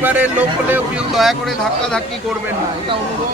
পরিবারের লোক হলেও কেউ দয়া করে ধাক্কা ধাক্কি করবেন না এটা অনুভব।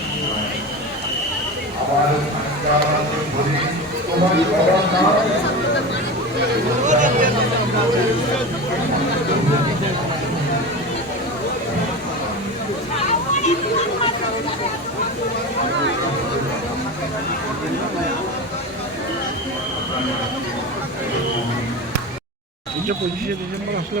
এটা পঁচিশে ডিসেম্বর আসলে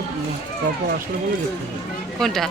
পরপর আসলে বলে দেখতে কোনটা?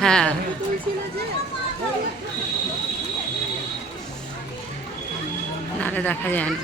হ্যাঁ। নাহলে দেখা যায় না।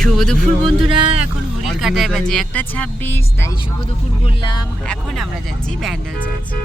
শুভ দুপুর, বন্ধুরা। কাটায় বাজে একটা ছাব্বিশ তাই শুভ দুপুর বললাম। এখন আমরা যাচ্ছি ব্যান্ডেল চার্চে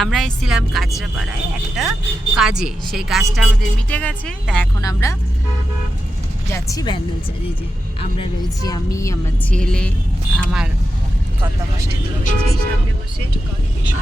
আমরা এসেছিলাম কাঁচরাপাড়ায় একটা কাজে। সেই কাজটা আমাদের মিটে গেছে তা এখন আমরা যাচ্ছি ব্যান্ডেল চার্চে যে আমরা রয়েছি আমি আমার ছেলে আমার কর্তামশাই তো রয়েছে সামনে বসে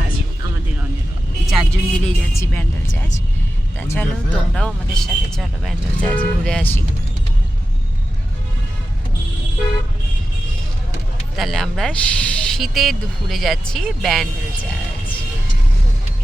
আর আমাদের অনেক চারজন মিলেই যাচ্ছি ব্যান্ডেল চার্চ। তা চলো তোমরাও আমাদের সাথে চলো ব্যান্ডেল চার্চে ঘুরে আসি। তাহলে আমরা শীতের দুপুরে যাচ্ছি ব্যান্ডেল চার্চ।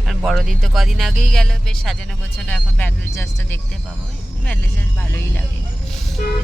আর বড়দিন তো কদিন আগেই গেল, বেশ সাজানো গোছানো, এখন ব্যান্ডেল চার্চটা দেখতে পাবো। ব্যান্ডেল চার্চ ভালোই লাগে।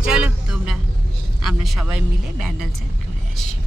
চলো, তোমরা, আমরা সবাই মিলে ব্যান্ডেল চার্চ ঘুরে আসি।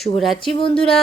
শুভরাত্রি বন্ধুরা।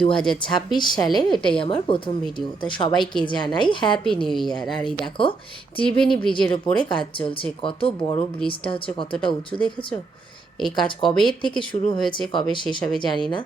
দু হাজার ছাব্বিশ সালের এটাই আমার প্রথম ভিডিও। তা সবাইকে জানাই হ্যাপি নিউ ইয়ার আর এই দেখো, ত্রিবেণী ব্রিজের ওপরে কাজ চলছে। কত বড় ব্রিজটা হচ্ছে, কতটা উঁচু দেখেছ? এই কাজ কবে থেকে শুরু হয়েছে, কবে শেষ হবে জানি না।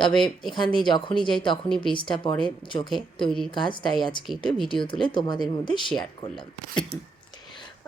তবে এখান দিয়ে যখনই যাই, তখনই ব্রিজটা পড়ে চোখে তৈরির কাজ। তাই আজকে একটু ভিডিও তুলে তোমাদের মধ্যে শেয়ার করলাম।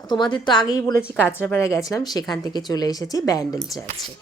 তোমাদের তো আগেই বলেছি, কাঁচরাপাড়ায় গেছিলাম, সেখান থেকে চলে এসেছি ব্যান্ডেল চার্চে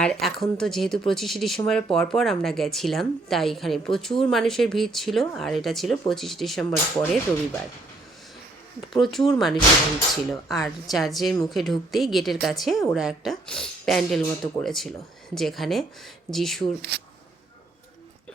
আর এখন তো যেহেতু পঁচিশে ডিসেম্বরের পর পর আমরা গেছিলাম, তাই এখানে প্রচুর মানুষের ভিড় ছিল। আর এটা ছিল পঁচিশ ডিসেম্বর পরের রবিবার। প্রচুর মানুষের ভিড় ছিল আর চার্চের মুখে ঢুকতেই গেটের কাছে ওরা একটা প্যান্ডেল মতো করেছিল, যেখানে যিশুর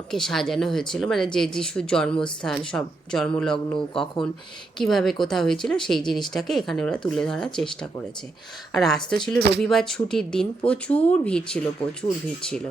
কে সাজানো হয়েছিল। মানে যে যিশুর জন্মস্থান, সব জন্মলগ্ন, কখন, কীভাবে কোথাও হয়েছিল, সেই জিনিসটাকে এখানে ওরা তুলে ধরার চেষ্টা করেছে। আর আজ তো ছিল রবিবার ছুটির দিন, প্রচুর ভিড় ছিল, প্রচুর ভিড় ছিল।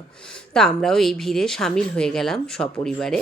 তা আমরাও এই ভিড়ে সামিল হয়ে গেলাম সপরিবারে।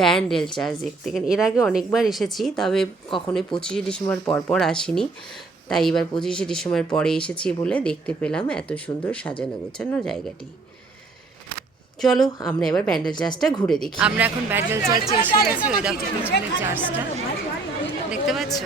ব্যান্ডেল চার্চ দেখতে। গেলে এর আগে অনেকবার এসেছি তবে কখনোই পঁচিশে ডিসেম্বর পর পর আসিনি। তাই এবার পঁচিশে ডিসেম্বর পরে এসেছি বলে দেখতে পেলাম এত সুন্দর সাজানো গোছানো জায়গাটি। চলো আমরা এবার ব্যান্ডেল চার্চটা ঘুরে দেখি। আমরা এখন ব্যান্ডেল চার্চে এসে গেছি ওই দেখো পিছনের চার্চটা দেখতে পাচ্ছ?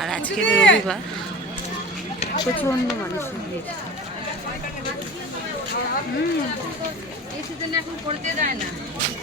আর আজকে রবিবার। প্রচণ্ড ভিড়। এই সিজনে এখন করতে দেয় না।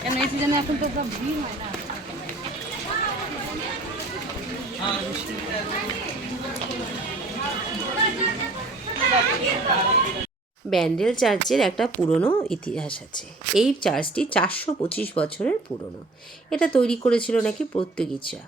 কেন এই সিজনে এখন তো সব ভিড় হয় না। ব্যান্ডেল চার্চের একটা পুরনো ইতিহাস আছে। এই চার্চটি চারশো পঁচিশ বছরের পুরনো। এটা তৈরি করেছিল নাকি পর্তুগিজরা।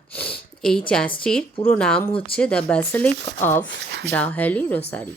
এই চার্চটির পুরো নাম হচ্ছে the basilica of the holy rosary,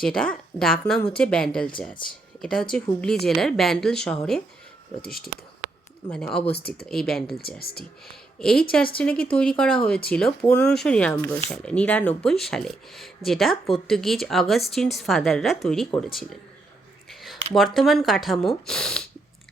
যেটা ডাক নাম হচ্ছে ব্যান্ডেল চার্চ। এটা হচ্ছে হুগলি জেলার ব্যান্ডেল শহরে প্রতিষ্ঠিত মানে অবস্থিত এই ব্যান্ডেল চার্চটি। এই চার্চটি নাকি তৈরি করা হয়েছিল পনেরোশো নিরানব্বই সালে নিরানব্বই সালে, যেটা পর্তুগিজ অগাস্টিনস ফাদাররা তৈরি করেছিলেন। বর্তমান কাঠামো,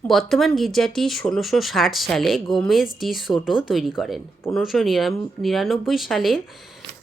বর্তমান গির্জাটি ষোলোশো ষাট সালে গোমেজ ডি সোটো তৈরি করেন। পনেরোশো নিরানব্বই সালের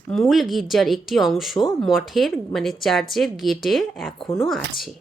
মূল গির্জার একটি অংশ মঠের মানে চার্চের গেটে এখনও আছে।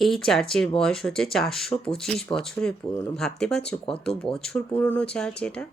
এই চার্চের বয়স হচ্ছে চারশো পঁচিশ বছরের পুরনো। ভাবতে পারছ কত বছর পুরনো চার্চ এটা?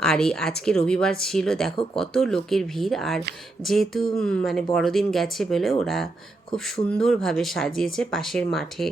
আর এই আজকে রবিবার ছিল, দেখো কত লোকের ভিড়। আর যেহেতু মানে বড়দিন গেছে বলে ওরা খুব সুন্দরভাবে সাজিয়েছে পাশের মাঠে।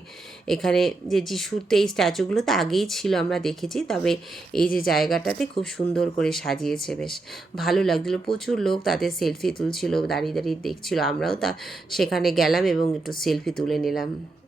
এখানে যে যিশুর তো এই স্ট্যাচুগুলো তো আগেই ছিল আমরা দেখেছি, তবে এই যে জায়গাটাতে খুব সুন্দর করে সাজিয়েছে বেশ। ভালো লাগছিল প্রচুর লোক তাদের সেলফি তুলছিল, দাঁড়িয়ে দাঁড়িয়ে দেখছিল। আমরাও তা সেখানে গেলাম এবং একটু সেলফি তুলে নিলাম।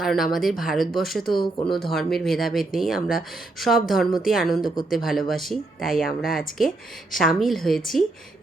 কারণ আমাদের ভারতবর্ষ তো কোনো ধর্মের ভেদাভেদ নেই, আমরা সব ধর্মতেই আনন্দ করতে ভালোবাসি, তাই আমরা আজকে সামিল হয়েছি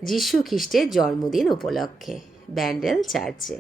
যিশু খ্রিস্টের জন্মদিন উপলক্ষে, ব্যান্ডেল চার্চে।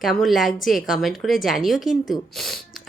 কেমন লাগছে কমেন্ট করে জানিও কিন্তু।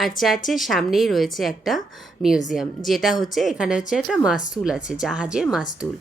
আর চার্চের সামনেই রয়েছে একটা মিউজিয়াম, যেটা হচ্ছে, এখানে হচ্ছে একটা মাস্তুল আছে, জাহাজের মাস্তুল।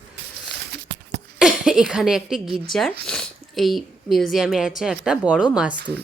এখানে একটি গির্জার এই মিউজিয়ামে আছে একটা বড় মাস্তুল।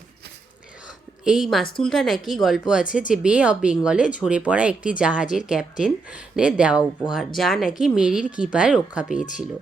এই মাস্তুলটা নাকি গল্প আছে যে বে অফ বেঙ্গলে ঝরে পড়া একটি জাহাজের ক্যাপ্টেনের দেওয়া উপহার, যা নাকি মেরির কিপায় রক্ষা পেয়েছিল।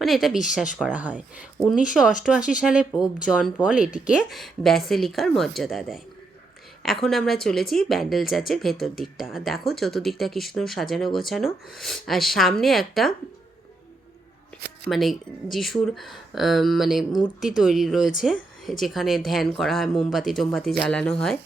মানে এটা বিশ্বাস করা হয়। উনিশশো অষ্টআশি সালে পোপ জন পল এটিকে ব্যাসেলিকার মর্যাদা দেয়। এখন আমরা চলেছি ব্যান্ডেল চার্চের ভেতর দিকটা। দেখো, চতুর্দিকটা কি সুন্দর সাজানো গোছানো। আর সামনে একটা মানে যিশুর মানে মূর্তি তৈরি রয়েছে, যেখানে ধ্যান করা হয় মোমবাতি টোমবাতি জ্বালানো হয়।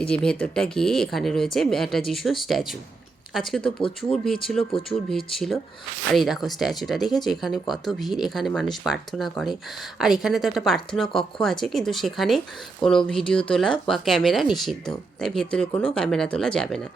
এই যে ভেতরটা গিয়ে এখানে রয়েছে একটা যিশুর স্ট্যাচু। আজকে তো প্রচুর ভিড় ছিল, প্রচুর ভিড় ছিল। আর এই দেখো স্ট্যাচুটা, দেখেছ? এখানে কত ভিড়, এখানে মানুষ প্রার্থনা করে। আর এখানে তো একটা প্রার্থনা কক্ষ আছে, কিন্তু সেখানে কোনো ভিডিও তোলা বা ক্যামেরা নিষিদ্ধ। তাই ভেতরে কোনো ক্যামেরা তোলা যাবে না।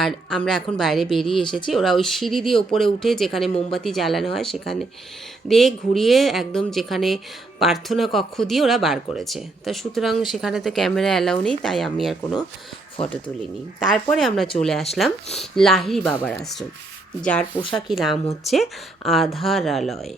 আর আমরা এখন বাইরে বেরিয়ে এসেছি। ওরা ওই সিঁড়ি দিয়ে ওপরে উঠে যেখানে মোমবাতি জ্বালানো হয়, সেখানে দিয়ে ঘুরিয়ে একদম যেখানে প্রার্থনা কক্ষ দিয়ে ওরা বার করেছে। তা সুতরাং সেখানে তো ক্যামেরা অ্যালাউ নেই, তাই আমি আর কোনো ফটো তুলিনি তারপরে আমরা চলে আসলাম লাহিড়ি বাবার আশ্রম, যার পোশাকি নাম হচ্ছে আধারালয়।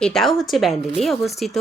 এটাও হচ্ছে ব্যান্ডেলেই অবস্থিত।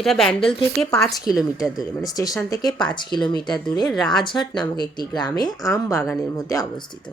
এটা ব্যান্ডেল থেকে পাঁচ কিলোমিটার দূরে মানে স্টেশন থেকে পাঁচ কিলোমিটার দূরে রাজহাট নামক একটি গ্রামে আম বাগানের মধ্যে অবস্থিত।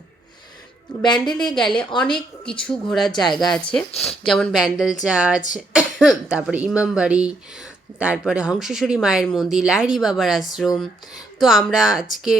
ব্যান্ডেলে গেলে অনেক কিছু ঘোরার জায়গা আছে, যেমন ব্যান্ডেল চার্চ, তারপরে ইমামবাড়ি তারপরে হংসেশ্বরী মায়ের মন্দির, লাহিড়ি বাবার আশ্রম। তো আমরা আজকে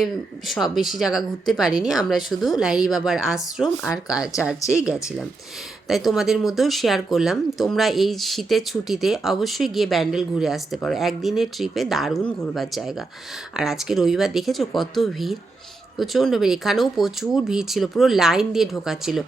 সব বেশি জায়গা ঘুরতে পারিনি, আমরা শুধু লাহিড়ি বাবার আশ্রম আর চার্চেই গেছিলাম। তাই তোমাদের মধ্যেও শেয়ার করলাম। তোমরা এই শীতের ছুটিতে অবশ্যই গিয়ে ব্যান্ডেল ঘুরে আসতে পারো। একদিনের ট্রিপে দারুণ ঘোরবার জায়গা। আর আজকে রবিবার দেখেছ কত ভিড়? প্রচণ্ড ভিড়। এখানেও প্রচুর ভিড় ছিল, পুরো লাইন দিয়ে ঢোকাচ্ছিল।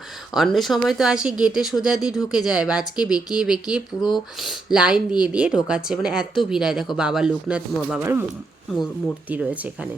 অন্য সময় তো আসি গেটে সোজা দিয়ে ঢুকে যায়, বা আজকে বেঁকিয়ে বেঁকিয়ে পুরো লাইন দিয়ে দিয়ে ঢোকাচ্ছে। মানে এত ভিড়ায় দেখো, বাবা লোকনাথ বাবার মূর্তি রয়েছে এখানে।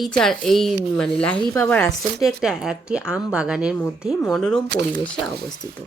এই চার, এই মানে লাহিড়ি বাবার আশ্রমটা একটা, একটি আম বাগানের মধ্যে মনোরম পরিবেশে অবস্থিত।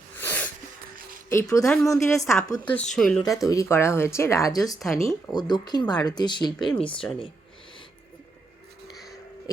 এই প্রধান মন্দিরের স্থাপত্য শৈলটা তৈরি করা হয়েছে রাজস্থানী ও দক্ষিণ ভারতীয় শিল্পের মিশ্রণে।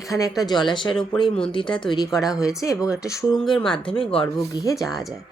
এখানে একটা জলাশয়ের ওপরে এই মন্দিরটা তৈরি করা হয়েছে এবং একটা সুড়ঙ্গের মাধ্যমে গর্ভগৃহে যাওয়া যায়।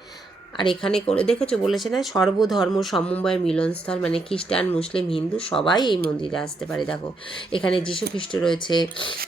আর এখানে করে দেখেছ, বলেছে না, সর্বধর্ম সমন্বয়ের মিলনস্থল মানে খ্রিস্টান, মুসলিম, হিন্দু, সবাই এই মন্দিরে আসতে পারে। দেখো, এখানে যীশু খ্রিস্ট রয়েছে,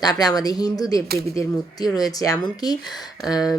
তারপরে আমাদের হিন্দু দেবদেবীদের মূর্তিও রয়েছে, এমনকি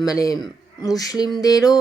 মানে মুসলিমদেরও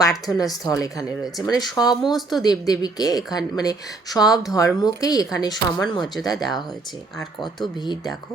প্রার্থনা স্থল এখানে রয়েছে। মানে সমস্ত দেবদেবীকে এখানে মানে সব ধর্মকেই এখানে সমান মর্যাদা দেওয়া হয়েছে। আর কত ভিড়, দেখো।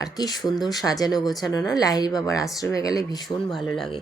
আর কি সুন্দর সাজানো গোছানো না? লাহিড়ি বাবার আশ্রমে গেলে ভীষণ ভালো লাগে।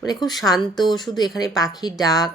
মানে খুব শান্ত শুধু এখানে পাখির ডাক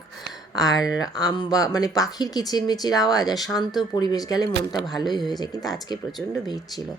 আর আম্বা মানে পাখির কিচিরমিচির আওয়াজ আর শান্ত পরিবেশ গেলে মনটা ভালোই হয়ে যায়। কিন্তু আজকে প্রচণ্ড ভিড় ছিল।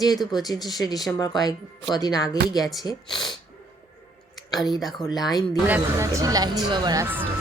যেহেতু পঁচিশে ডিসেম্বর কয়েক কদিন আগেই গেছে। আর এই দেখো লাইন দিয়ে বাবার আশ্রম।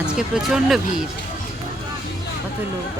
আজকে প্রচণ্ড ভিড়। কত লোক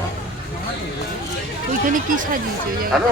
ওইখানে কি সাজিয়েছে ওই জায়গাটা?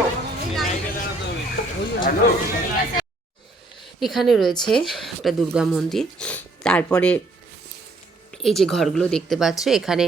এখানে রয়েছে একটা দুর্গা মন্দির। তারপরে এই যে ঘরগুলো দেখতে পাচ্ছ এখানে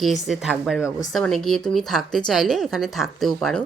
গেস্টদের থাকবার ব্যবস্থা। মানে গিয়ে তুমি থাকতে চাইলে এখানে থাকতেও পারো।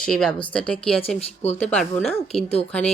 সে ব্যবস্থাটা কি আছে আমি বলতে পারব না, কিন্তু ওখানে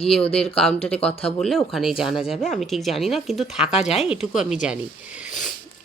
গিয়ে ওদের কাউন্টারে কথা বললে ওখানেই জানা যাবে, আমি ঠিক জানি না, কিন্তু থাকা যায়, এটুকু আমি জানি।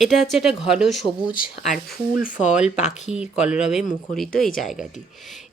এটা হচ্ছে একটা ঘন সবুজ আর ফুল, ফল পাখির কলরবে মুখরিত এই জায়গাটি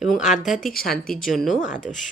এবং আধ্যাত্মিক শান্তির জন্যও আদর্শ।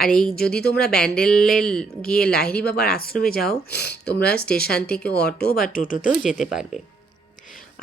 আর এই যদি তোমরা ব্যান্ডেলে গিয়ে লাহিড়ি বাবার আশ্রমে যাও, তোমরা স্টেশন থেকে অটো বা টোটোতেও যেতে পারবে।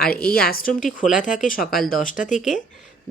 আর এই আশ্রমটি খোলা থাকে সকাল দশটা থেকে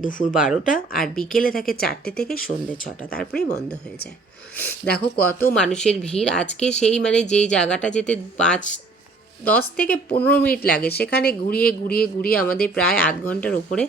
দুপুর বারোটা আর বিকেলে থাকে চারটে থেকে সন্ধ্যে ছটা। তারপরেই বন্ধ হয়ে যায়। দেখো কত মানুষের ভিড়। আজকে সেই মানে যেই জায়গাটা যেতে পাঁচ, দশ থেকে পনেরো মিনিট লাগে, সেখানে ঘুরিয়ে ঘুরিয়ে ঘুরিয়ে আমাদের প্রায় আধ ঘণ্টার উপরে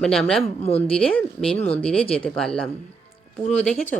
মানে আমরা মন্দিরে মেন মন্দিরে যেতে পারলাম। পুরো দেখেছ?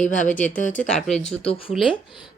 এইভাবে যেতে হচ্ছে, তারপরে জুতো খুলে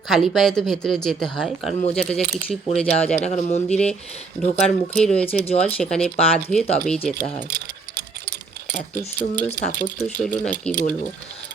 খালি পায়ে তো ভেতরে যেতে হয়, কারণ মোজা টোজা কিছুই পরে যাওয়া যায় না, কারণ মন্দিরে ঢোকার মুখেই রয়েছে জল, সেখানে পা ধুয়ে তবেই যেতে হয়। এত সুন্দর স্থাপত্য শৈল না কি বলব?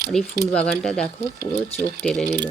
আর এই ফুল বাগানটা দেখো, পুরো চোখ টেনে নিল।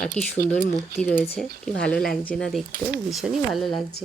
আর কি সুন্দর মূর্তি রয়েছে, কি ভালো লাগছে না দেখতে, ভীষণই ভালো লাগছে।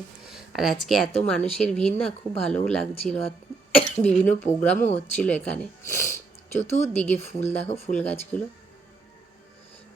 আর আজকে এত মানুষের ভিড় না, খুব ভালোও লাগছিল, আর বিভিন্ন প্রোগ্রামও হচ্ছিল এখানে। চতুর্দিকে ফুল, দেখো ফুল গাছগুলো।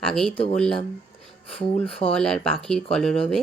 আগেই তো বললাম, ফুল, ফল আর পাখির কলরবে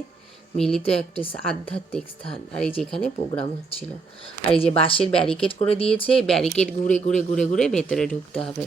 মিলিত একটা আধ্যাত্মিক স্থান। আর এই যেখানে প্রোগ্রাম হচ্ছিল। আর এই যে বাঁশের ব্যারিকেড করে দিয়েছে ব্যারিকেড ঘুরে ঘুরে ঘুরে ঘুরে ভেতরে ঢুকতে হবে।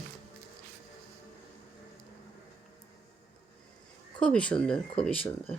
খুবই সুন্দর খুবই সুন্দর।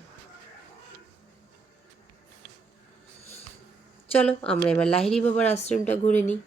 চলো, আমরা এবার লাহিড়ি বাবার আশ্রমটা ঘুরে নিই।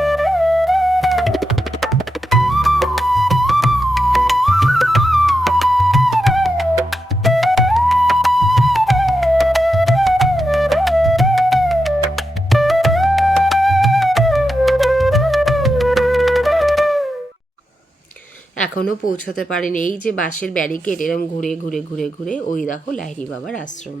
এখনও পৌঁছতে পারেনি। এই যে বাঁশের ব্যারিকেড, এরম ঘুরে ঘুরে ঘুরে ঘুরে ওই দেখো লাহিড়ি বাবার আশ্রম।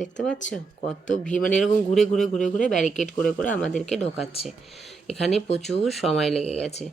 দেখতে পাচ্ছ? কত ভিড় মানে এরকম ঘুরে ঘুরে ঘুরে ঘুরে ব্যারিকেড করে করে আমাদেরকে ঢোকাচ্ছে। এখানে প্রচুর সময় লেগে গেছে।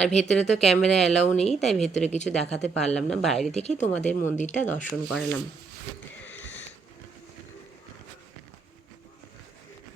আর ভেতরে তো ক্যামেরা অ্যালাউ নেই, তাই ভেতরে কিছু দেখাতে পারলাম না। বাইরে থেকেই তোমাদের মন্দিরটা দর্শন করালাম।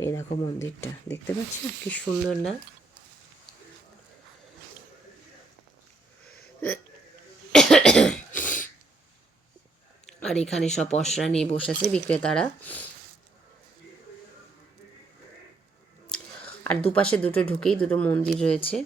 এই দেখো মন্দিরটা, দেখতে পাচ্ছ? কি সুন্দর না? আর এখানে সব পসরা নিয়ে বসেছে বিক্রেতারা। আর দুপাশে দুটো ঢুকেই দুটো মন্দির রয়েছে।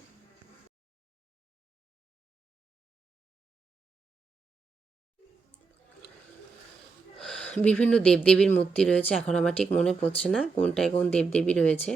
বিভিন্ন দেবদেবীর মূর্তি রয়েছে। এখন আমার ঠিক মনে পড়ছে না কোনটায় কোন দেবদেবী রয়েছে।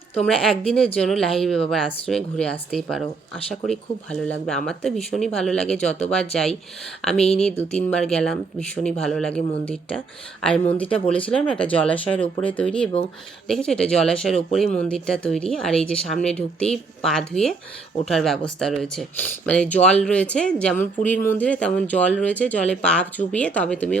তোমরা একদিনের জন্য লাহিড়ি বাবার আশ্রমে ঘুরে আসতেই পারো। আশা করি খুব ভালো লাগবে। আমার তো ভীষণই ভালো লাগে। যতবার যাই, আমি এই নিয়ে দু, তিনবার গেলাম, ভীষণই ভালো লাগে মন্দিরটা। আর মন্দিরটা বলেছিলাম না, এটা জলাশয়ের ওপরে তৈরি এবং দেখেছ, এটা জলাশয়ের ওপরেই মন্দিরটা তৈরি। আর এই যে সামনে ঢুকতেই পা ধুয়ে ওঠার ব্যবস্থা রয়েছে। মানে জল রয়েছে, যেমন পুরীর মন্দিরে তেমন জল রয়েছে, জলে পা চুপিয়ে তবে তুমি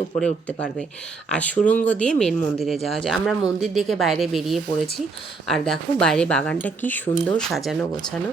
উপরে উঠতে পারবে। আর সুড়ঙ্গ দিয়ে মেন মন্দিরে যাওয়া যায়। আমরা মন্দির দেখে বাইরে বেরিয়ে পড়েছি। আর দেখো বাইরে বাগানটা কি সুন্দর সাজানো, গোছানো।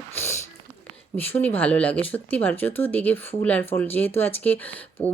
ভীষণই ভালো লাগে। সত্যি ভালো, চতুর্দিকে ফুল আর ফল। যেহেতু আজকে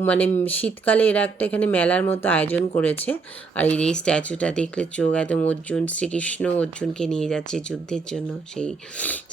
মানে শীতকালে এরা একটা এখানে মেলার মতো আয়োজন করেছে। আর এই যে স্ট্যাচুটা দেখলে চোখ একদম অর্জুন, শ্রীকৃষ্ণ অর্জুনকে নিয়ে যাচ্ছে যুদ্ধের জন্য। সেই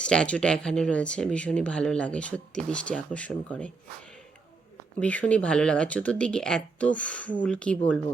স্ট্যাচুটা এখানে রয়েছে। ভীষণই ভালো লাগে। সত্যি দৃষ্টি আকর্ষণ করে। ভীষণই ভালো লাগে। চতুর্দিকে এত ফুল, কি বলব?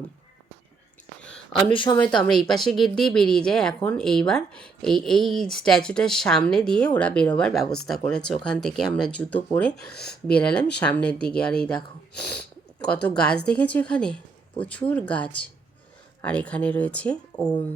অন্য সময় তো আমরা এই পাশে গেট দিয়ে বেরিয়ে যাই। এখন এইবার এই এই স্ট্যাচুটার সামনে দিয়ে ওরা বেরোবার ব্যবস্থা করেছে। ওখান থেকে আমরা জুতো পরে বেরালাম সামনের দিকে। আর এই দেখো, কত গাছ দেখেছ এখানে? প্রচুর গাছ। আর এখানে রয়েছে ওম।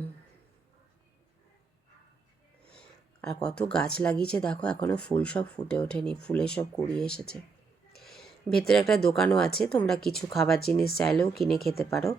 আর কত গাছ লাগিয়েছে দেখো এখনও ফুল সব ফুটে ওঠেনি, ফুলে সব কুড়িয়ে এসেছে। ভেতরে একটা দোকানও আছে, তোমরা কিছু খাবার জিনিস চাইলেও কিনে খেতে পারো।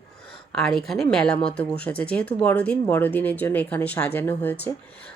আর এখানে মেলা মতো বসেছে যেহেতু বড়দিন, বড়দিনের জন্য এখানে সাজানো হয়েছে।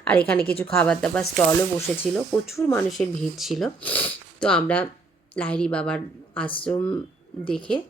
আর এখানে কিছু খাবার দাবার স্টলও বসেছিল। প্রচুর মানুষের ভিড় ছিল। তো আমরা লাহিড়ি বাবার আশ্রম দেখে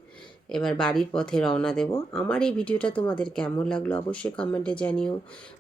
এবার বাড়ির পথে রওনা দেব। আমার এই ভিডিওটা তোমাদের কেমন লাগল অবশ্যই কমেন্টে জানিও।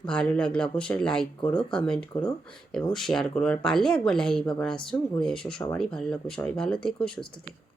ভালো লাগলে অবশ্যই লাইক করো, কমেন্ট করো এবং শেয়ার করো। আর পারলে একবার লাহিড়ি বাবার আশ্রম ঘুরে এসো। সবারই ভালো লাগবে। সবাই ভালো থেকো, সুস্থ থেকো।